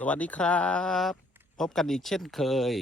สวัสดีครับ พบกันอีกเช่นเคย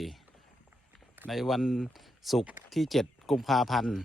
ในวันศุกร์ที่ 7 กุมภาพันธ์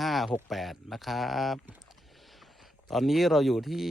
2568 นะครับ ตอนนี้เราอยู่ที่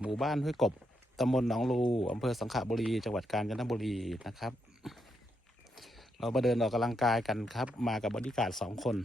หมู่บ้านห้วยกบตำบลหนองลูอำเภอสังขบุรีจังหวัดกาญจนบุรีนะครับ เรามาเดินออกกำลังกายกันครับ มากับบริการสองคน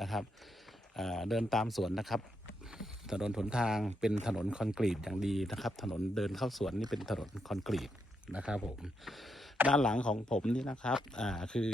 นะครับเดินตามสวนนะครับ ถนนหนทางเป็นถนนคอนกรีตอย่างดีนะครับ ถนนเดินเข้าสวนนี่เป็นถนนคอนกรีตนะครับ ผม ด้านหลังของผมนี่นะครับ อ่าคือ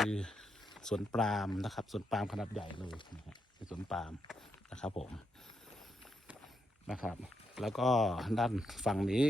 สวนปาล์มนะครับสวนปาล์มขนาดใหญ่เลยนะฮะเป็นสวนปาล์มนะครับ ผมนะครับ แล้วก็ด้านฝั่งนี้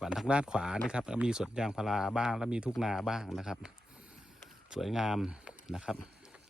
ฝั่งทางด้านขวานี่ครับก็มีสวนยางพาราบ้าง แล้วมีทุ่งนาบ้างนะครับ สวยงามนะครับ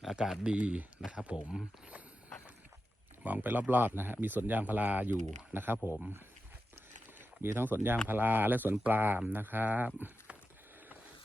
อากาศดีนะครับ ผม มองไปรอบๆนะฮะมีสวนยางพาราอยู่นะครับผม มีทั้งสวนยางพาราและสวนปาล์มนะครับ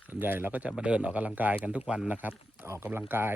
ส่วนใหญ่เราก็จะมาเดินออกกำลังกายกันทุกวันนะครับ ออกกำลังกาย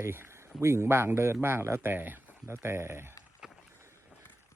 วิ่งบ้างเดินบ้างแล้วแต่แล้วแต่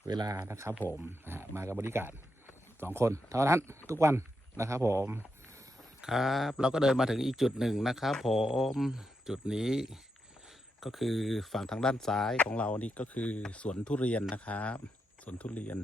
เวลานะครับ ผมมากับบริการสองคนเท่านั้นทุกวันนะครับผมครับ เราก็เดินมาถึงอีกจุดหนึ่งนะครับ ผมจุดนี้ ก็คือฝั่งทางด้านซ้ายของเรานี่ก็คือสวนทุเรียนนะครับสวนทุเรียน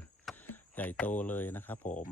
ใหญ่โตเลยนะครับผม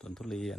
สวนทุเรียน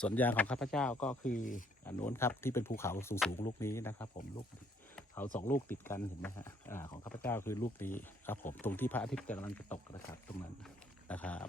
สวนยางของข้าพเจ้าก็คืออันนู้นครับที่เป็นภูเขาสูงๆลูกนี้นะครับ ผมลูกเขาสองลูกติดกันเห็นไหมฮะอ่าของข้าพเจ้าคือลูกนี้ครับ ผมตรงที่พระอาทิตย์กำลังจะตกนะครับ ตรงนั้นนะครับ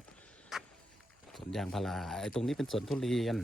สวนยางพาราไอ้ตรงนี้เป็นสวนทุเรียน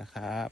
นะครับ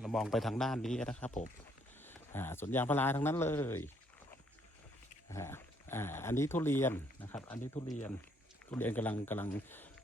เรามองไปทางด้านนี้นะครับผมอ่าสวนยางพาราทั้งนั้นเลยอ่าอ่าอันนี้ทุเรียนนะครับ อันนี้ทุเรียนทุเรียนกำลังกำลัง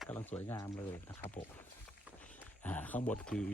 กำลังสวยงามเลยนะครับผมอ่าข้างบนคือ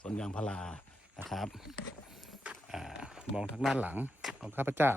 สวนยางพารานะครับอ่ามองทางด้านหลังของข้าพเจ้า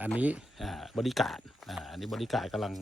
อันนี้อ่าบริการอ่าอันนี้บริการกำลัง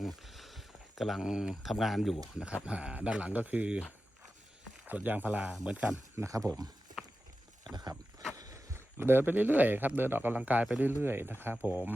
กำลังทำงานอยู่นะครับอ่าด้านหลังก็คือ สวนยางพาราเหมือนกันนะครับ ผมนะครับ เดินไปเรื่อยๆครับ เดินออกกำลังกายไปเรื่อยๆนะครับผม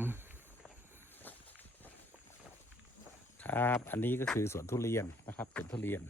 ครับ อันนี้ก็คือสวนทุเรียนนะครับสวนทุเรียน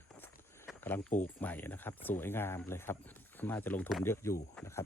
กำลังปลูกใหม่นะครับ สวยงามเลยครับ น่าจะลงทุนเยอะอยู่นะครับ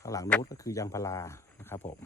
ข้างหลังโน้นก็คือยางพารานะครับ ผม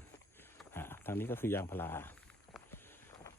ทางนี้ก็คือยางพารา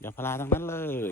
ยางพาราทั้งนั้นเลย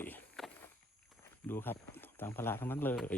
ดูครับยางพาราทั้งนั้นเลย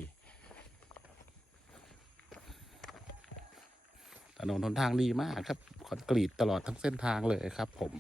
ถนนหนทางดีมากครับคอนกรีตตลอดทั้งเส้นทางเลยครับ ผม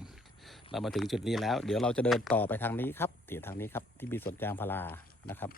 เรามาถึงจุดนี้แล้ว เดี๋ยวเราจะเดินต่อไปทางนี้ครับเดี๋ยวทางนี้ครับ ที่มีสวนยางพารานะครับ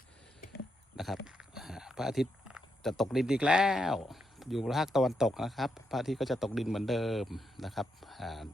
นะครับพระอาทิตย์จะตกดินอีกแล้ว อยู่ภาคตะวันตกนะครับ พระอาทิตย์ก็จะตกดินเหมือนเดิมนะครับ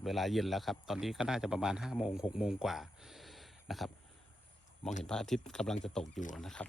เวลาเย็นแล้วครับ ตอนนี้ก็น่าจะประมาณห้าโมงหกโมงกว่านะครับ มองเห็นพระอาทิตย์กำลังจะตกอยู่นะครับ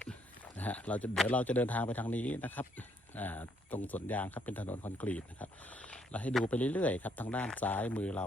นะฮะเราจะเดี๋ยวเราจะเดินทางไปทางนี้นะครับ ตรงสวนยางครับเป็นถนนคอนกรีตนะครับเราให้ดูไปเรื่อยๆครับทางด้านซ้ายมือเรา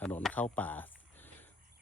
ถนนเข้าป่า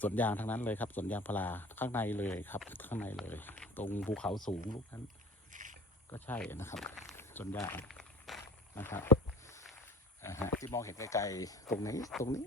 สวนยางทั้งนั้นเลยครับสวนยางพาราข้างในเลยครับ ข้างในเลย ตรงภูเขาสูงลูกนั้น ก็ใช่นะครับสวนยางนะครับที่มองเห็นไกลๆตรงนี้ตรงนี้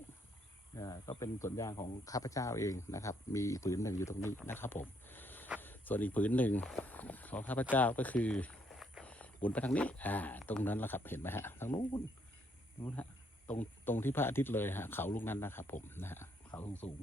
ก็เป็นสวนยางของข้าพเจ้าเองนะครับ มีผืนหนึ่งอยู่ตรงนี้นะครับผม ส่วนอีกผืนหนึ่งของข้าพเจ้าก็คือ หมุนไปทางนี้ อ่า ตรงนั้นแหละครับ เห็นไหมฮะ ทางนู้นนู้นฮะ ตรง ตรงที่พระอาทิตย์เลยฮะ เขาลูกนั้นนะครับ ผมนะฮะ เขาสูงสูง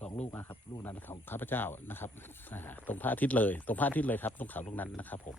สองลูกนะครับ ลูกนั้นของข้าพเจ้านะครับ อ่า ตรงพระอาทิตย์เลย ตรงพระอาทิตย์เลยครับ ตรงเขาลูกนั้นนะครับ ผม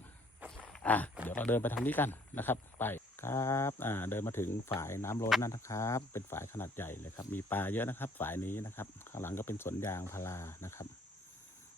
อะเดี๋ยวเราเดินไปทางนี้กันนะครับ ไปครับ อ่า เดินมาถึงฝายน้ำล้นนั่นนะครับ เป็นฝายขนาดใหญ่เลยครับ มีปลาเยอะนะครับ ฝายนี้นะครับ ข้างหลังก็เป็นสวนยางพารานะครับ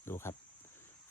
ดูครับ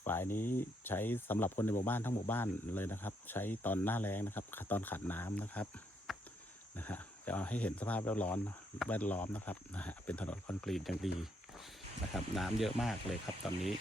ฝ่ายนี้ใช้สำหรับคนในหมู่บ้านทั้งหมู่บ้านเลยนะครับ ใช้ตอนหน้าแรงนะครับ ตอนขาดน้ำนะครับนะฮะจะเอาให้เห็นสภาพแวดล้อมแวดล้อมนะครับนะฮะเป็นถนนคอนกรีตอย่างดีนะครับ น้ำเยอะมากเลยครับตอนนี้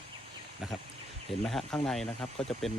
นะครับ เห็นไหมฮะข้างในนะครับก็จะเป็น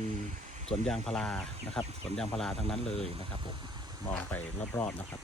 สวนยางพารานะครับสวนยางพาราทั้งนั้นเลยนะครับผมมองไปรอบๆนะครับ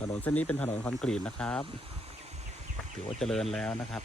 ถนนเส้นนี้เป็นถนนคอนกรีตนะครับ ถือว่าเจริญแล้วนะครับ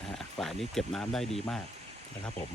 นะฮะฝ่ายนี้เก็บน้ำได้ดีมาก นะครับผม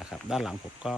นะครับ ด้านหลังผมก็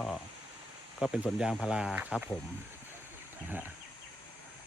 ก็เป็นสวนยางพาราครับผมนะฮะ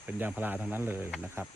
เป็นยางพาราทางนั้นเลยนะครับ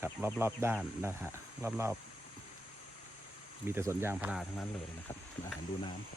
ครับรอบรอบด้านนะฮะรอบรอบมีแต่สวนยางพาราทางนั้นเลยนะครับอาหารดูน้ำค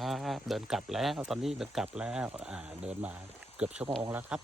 รับเดินกลับแล้วตอนนี้เดินกลับแล้ว อ่า เดินมาเกือบชั่วโมงแล้วครับ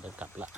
เดินกลับละ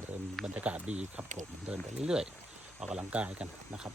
เดินบรรยากาศดีครับผมเดินไปเรื่อยๆออกกำลังกายกันนะครับ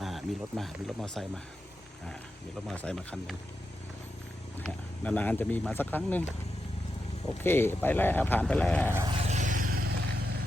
อ่ามีรถมามีรถมอเตอร์ไซค์มาอ่ามีรถมอเตอร์ไซค์มาคันหนึ่งนะฮะนานๆจะมีมาสักครั้งหนึ่งโอเค ไปแล้วผ่านไปแล้ว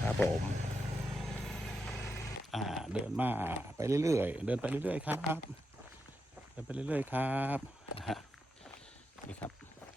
ครับผมอ่าเดินมาไปเรื่อยๆเดินไปเรื่อยๆครับเดินไปเรื่อยๆครับนี่ครับ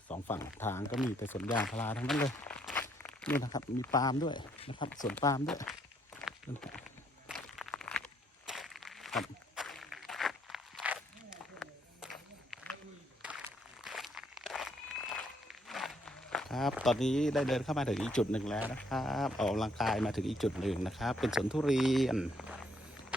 สองฝั่งทางก็มีแต่สวนยางพาราทั้งนั้นเลย นี่นะครับ มีปาล์มด้วยนะครับสวนปาล์มด้วยครับครับ ตอนนี้ได้เดินเข้ามาถึงอีกจุดหนึ่งแล้วนะครับ ออกกำลังกายมาถึงอีกจุดหนึ่งนะครับ เป็นสวนทุเรียน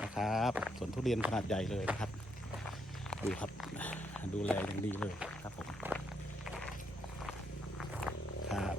นะครับสวนทุเรียนขนาดใหญ่เลยนะครับ ดูครับ ดูแลอย่างดีเลยครับผมครับ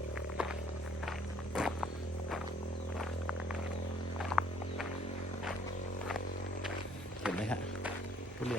เห็นไหมฮะ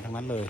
ทั้งนั้นเลย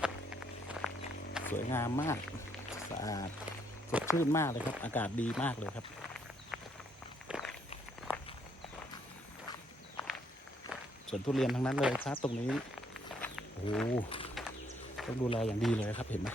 สวยงามมากสะอาดสดชื่นมากเลยครับ อากาศดีมากเลยครับ สวนทุเรียนทั้งนั้นเลยครับตรงนี้โอ้ต้องดูแลอย่างดีเลยครับเห็นไหม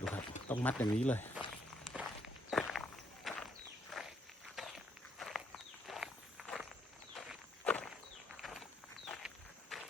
ดูครับ ต้องมัดอย่างนี้เลย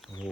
โอ้โห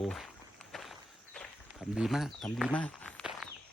ทำดีมากทำดีมาก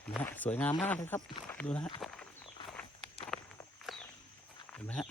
นะฮะสวยงามมากเลยครับ ดูนะฮะเห็นไหมฮะ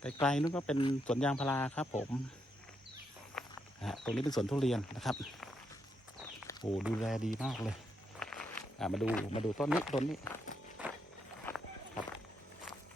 ไกลๆนู้นก็เป็นสวนยางพาราครับ ผมฮะตรงนี้เป็นสวนทุเรียนนะครับโอ้ดูแลดีมากเลย อ่ามาดูมาดูต้นนี้ต้นนี้ครับ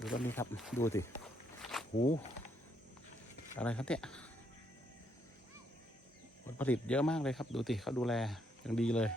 ดูต้นนี้ครับ ดูสิโอ้อะไรครับเนี่ยผลผลิตเยอะมากเลยครับ ดูสิเขาดูแลอย่างดีเลย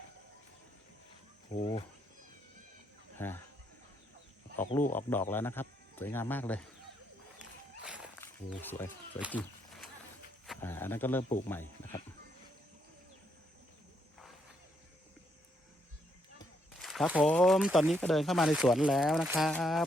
ฮะออกลูกออกดอกแล้วนะครับ สวยงามมากเลยโอ้สวยสวยจริงอ่าอันนั้นก็เริ่มปลูกใหม่นะครับ ครับผมตอนนี้ก็เดินเข้ามาในสวนแล้วนะครับ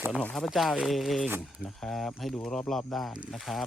สวนของข้าพเจ้าเองนะครับ ให้ดูรอบๆด้านนะครับ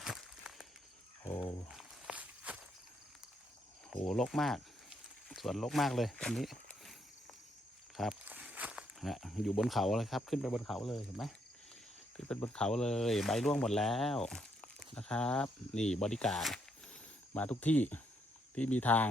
โอ้โหรกมาก สวนรกมากเลยตอนนี้ ครับฮะอยู่บนเขาเลยครับ ขึ้นไปบนเขาเลยเห็นไหมขึ้นไปบนเขาเลย ใบร่วงหมดแล้วนะครับ นี่บริการมาทุกที่ที่มีทาง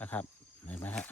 นะครับเห็นไหมฮะ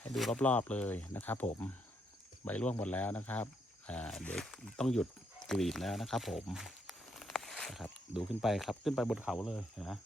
ให้ดูรอบๆเลยนะครับ ผมใบร่วงหมดแล้วนะครับอ่าเดี๋ยวต้องหยุดกรีดแล้วนะครับ ผมนะครับ ดูขึ้นไปครับขึ้นไปบนเขาเลยนะ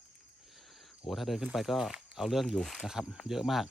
โหถ้าเดินขึ้นไปก็เอาเรื่องอยู่นะครับ เยอะมาก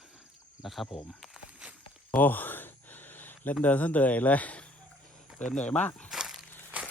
นะครับผม โอ้เล่นเดินเส้นเดยเลย เดินเหนื่อยมาก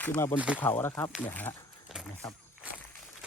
ขึ้นมาบนภูเขาแล้วครับ เนี่ยฮะเห็นไหมครับ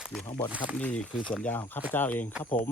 อยู่ข้างบนครับนี่คือสวนยางของข้าพเจ้าเองครับผม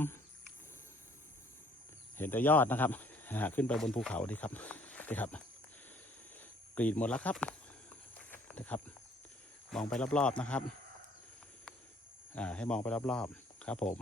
เห็นแต่ยอดนะครับอ่าขึ้นไปบนภูเขาดีครับดีครับ กรีดหมดแล้วครับนะครับ มองไปรอบๆนะครับ อ่าให้มองไปรอบๆครับผม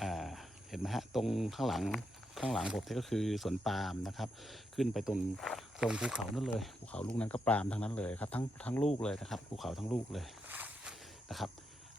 อ่า ห็นไหมฮะตรงข้างหลังข้างหลังผมนี่ก็คือสวนปาล์มนะครับ ขึ้นไปตรงตรงภูเขานั่นเลยภูเขาลูกนั้นก็ปาล์มทั้งนั้นเลยครับทั้งทั้งลูกเลยนะครับภูเขาทั้งลูกเลยนะครับ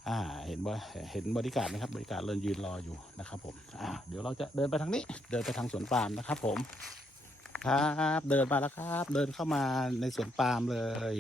อ่าเห็นว่าเห็นบริการไหมครับบริการเรินยืนรออยู่นะครับผมอ่าเดี๋ยวเราจะเดินไปทางนี้ เดินไปทางสวนปาล์มนะครับ ผม ครับเดินมาแล้วครับ เดินเข้ามาในสวนปาล์มเลย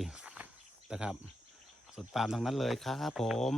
นะครับสวนปาล์มทางนั้นเลยครับ ผม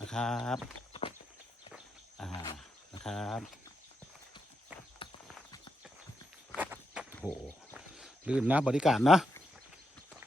นะครับ นะครับโหลื่นนะบริการนะ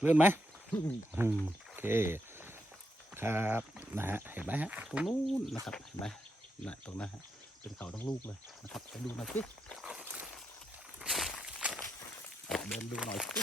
ลื่นไหมโอเคครับนะฮะเห็นไหมฮะตรงนู้นนะครับเห็นไหมนะตรงนั้นฮะเป็นเขาทั้งลูกเลยนะครับไปดูหน่อยสิเดินดูหน่อยสิ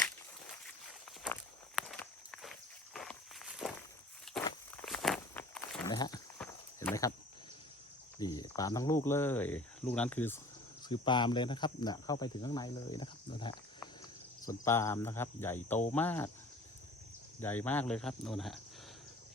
เห็นไหมฮะเห็นไหมครับนี่ปามทั้งลูกเลย ลูกนั้นคือคือปาล์มเลยนะครับเนะเข้าไปถึงข้างในเลยนะครับนะฮะส่วนปาล์มนะครับ ใหญ่โตมาก ใหญ่มากเลยครับนู่นะฮะ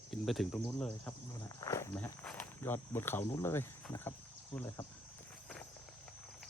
กินไปถึงตรงนู้นเลยครับนู่นนะเห็นไหมฮะยอดบนเขานู้นเลยนะครับนู่นเลยครับ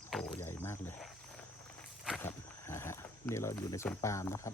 โอ้ใหญ่มากเลยนะครับฮะนี่เราอยู่ในสวนปาล์มนะครับ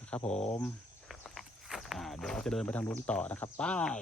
นะครับผมอ่าเดี๋ยวเราจะเดินไปทางนู้นต่อนะครับ ป้าย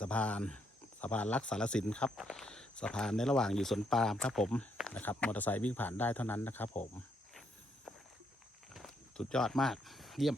สะพานะพานรักสารสินครับสะพานในระหว่างอยู่สวนปาล์มครับผมนะครับมอเตอร์ไซค์วิ่งผ่านได้เท่านั้นนะครับผมสุดยอดมากเยี่ยม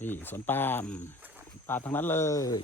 นี่สวนปาล์มปาล์มทั้งนั้นเลย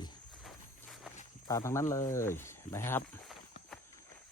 ปาล์มทั้งนั้นเลยเห็นไหมครับ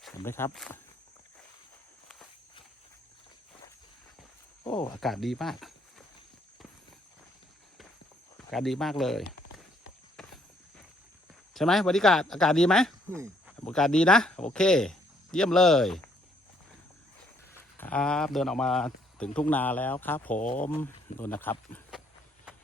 เห็นไหมครับ โอ้อากาศดีมาก อากาศดีมากเลย ใช่ไหมบรรยากาศอากาศดีไหมอืมอากาศดีนะ โอเค เยี่ยมเลย ครับเดินออกมาถึงทุ่งนาแล้วครับ ผมดูนะครับ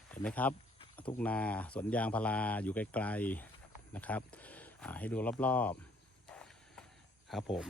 เห็นไหมครับ ทุ่งนาสวนยางพาราอยู่ไกลๆนะครับอ่าให้ดูรอบๆ ครับผม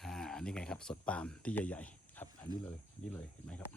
อ่าอันนี้ไงครับสวนปาล์มที่ใหญ่ ๆ ครับ อันนี้เลยอันนี่เลยเห็นไหมครับ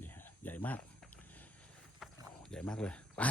นี่ฮะใหญ่มากโอ้ให ญ่มากเลย ไป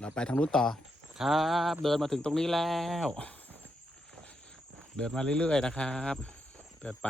เราไปทางนู้นต่อ ครับ เดินมาถึงตรงนี้แล้ว เดินมาเรื่อยๆนะครับ เดินไป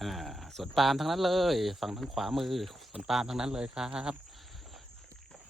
อ่า สวนปาล์มทั้งนั้นเลย ฝั่งทางขวามือ สวนปาล์มทั้งนั้นเลยครับ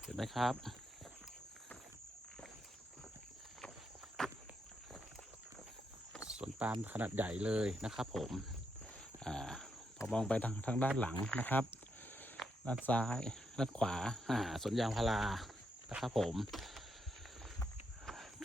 เห็นไหมครับสวนปาล์มขนาดใหญ่เลยนะครับ ผมอ่าพอมองไปทางทางด้านหลังนะครับ ด้านซ้าย ด้านขวาอ่าสวนยางพารานะครับผม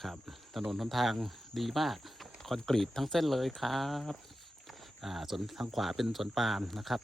ครับ ถนนทนทางดีมาก คอนกรีตทั้งเส้นเลยครับอ่าสวนทางขวาเป็นสวนปาล์มนะครับ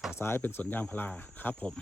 ฝั่งซ้ายเป็นสวนยางพาราครับผม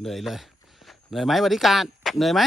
เหนื่อยเลย เหนื่อยไหมบริการเหนื่อยไหม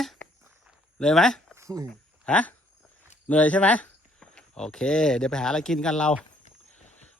เหนื่อยไหมอืมฮะเหนื่อยใช่ไหมโอเค เดี๋ยวไปหาอะไรกินกันเรา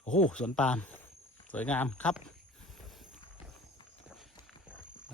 โอ้โหสวนปาล์มสวยงามครับ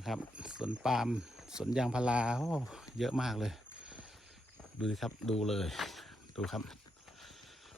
นะครับสวนปาล์มสวนยางพาราโอ้เยอะมากเลย ดูสิครับดูเลยดูครับ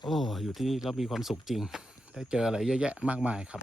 โอ้อยู่ที่นี่เรามีความสุขจริง ได้เจออะไรเยอะแยะมากมายครับ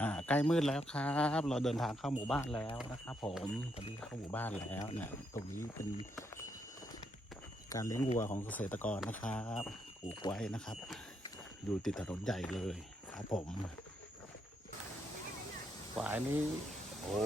อ่าใกล้มืดแล้วครับ เราเดินทางเข้าหมู่บ้านแล้วนะครับผมตอนนี้เข้าหมู่บ้านแล้วเนี่ยตรงนี้เป็นการเลี้ยงวัวของเกษตรกรนะครับปลูกไว้นะครับ อยู่ติดถนนใหญ่เลยครับผม ฝายนี้ โอ้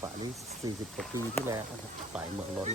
ฝายนี้สี่สิบกว่าปีที่แล้วนะครับฝายเมืองล้น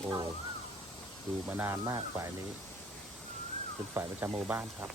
โอ้ดูมานานมากฝ่ายนี้ เป็นฝ่ายประจำหมู่บ้านครับ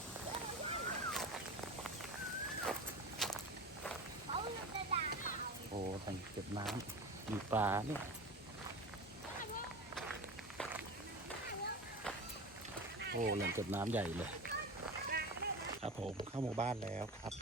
โอ้แหล่งเก็บน้ำมีปลาเนี่ยโอ้แหล่งเก็บน้ำใหญ่เลย ครับผมเข้าหมู่บ้านแล้วครับ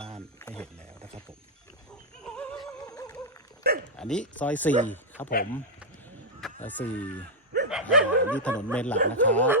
บ้านให้เห็นแล้วนะครับผม อันนี้ซอยสี่ครับผมซอยสี่นี่ถนนเมนหลักนะครับ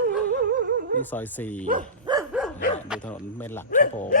นี่ซอยสี่นะฮะดูถนนเมนหลักครับผม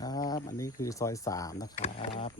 ครับอันนี้คือซอยสามนะครับ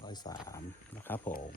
ซอยสามนะครับผม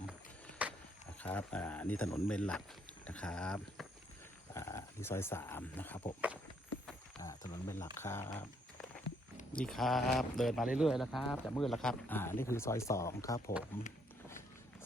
นะครับอ่านี่ถนนเมนหลักนะครับอ่านี่ซอยสามนะครับผมอ่าถนนเมนหลักครับ นี่ครับเดินมาเรื่อยๆแล้วครับจะมืดแล้วครับ อ่านี่คือซอยสองครับผม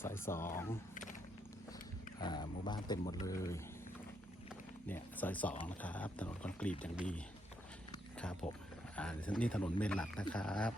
ซอยสองอ่าหมู่บ้านเต็มหมดเลย เนี่ยซอยสองนะครับ ถนนคอนกรีตอย่างดีครับผมอ่านี่ถนนเมนหลักนะครับ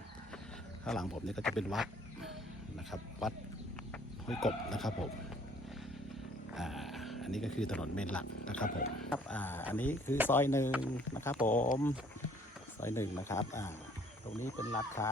ข้างหลังผมนี่ก็จะเป็นวัดนะครับ วัดห้วยกบนะครับผมอ่าอันนี้ก็คือถนนเมนหลักนะครับผมครับอ่าอันนี้คือซอยหนึ่งนะครับผม ซอยหนึ่งนะครับอ่าตรงนี้เป็นร้านค้า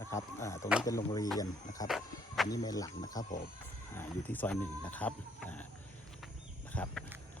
นะครับอ่าตรงนี้เป็นโรงเรียนนะครับ อันนี้เมนหลักนะครับผมอ่าอยู่ที่ซอยหนึ่งนะครับอ่านะครับ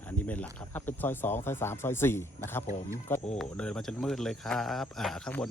อันนี้เมนหลักครับถ้าเป็นซอยสองซอยสามซอยสี่นะครับผมก็โอ้เดินมาจนมืดเลยครับอ่าข้างบน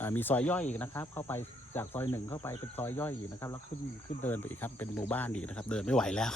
อ่ามีซอยย่อยอีกนะครับ เข้าไปจากซอยหนึ่งเข้าไปเป็นซอยย่อยอีกนะครับ แล้วขึ้นขึ้นเดินไปอีกครับ เป็นหมู่บ้านอีกนะครับ เดินไม่ไหวแล้ว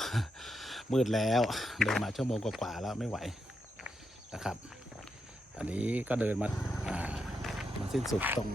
มืดแล้ว เดินมาชั่วโมงกว่าๆแล้วไม่ไหวนะครับ อันนี้ก็เดินมาอ่ามาสิ้นสุดตรง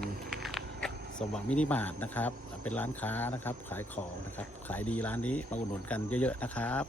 สมหวังมินิมาร์ทนะครับ เป็นร้านค้านะครับ ขายของนะครับ ขายดีร้านนี้มาอุดหนุนกันเยอะๆนะครับ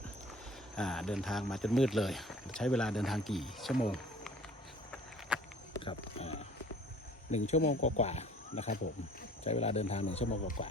อ่าเดินทางมาจนมืดเลย ใช้เวลาเดินทางกี่ชั่วโมงครับอ่าหนึ่งชั่วโมงกว่าๆนะครับ ผมใช้เวลาเดินทางหนึ่งชั่วโมงกว่า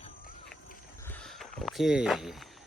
ๆโอเค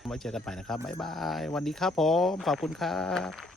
ไว้เจอกันใหม่นะครับบ๊ายบายวันนี้ครับผมขอบคุณครับ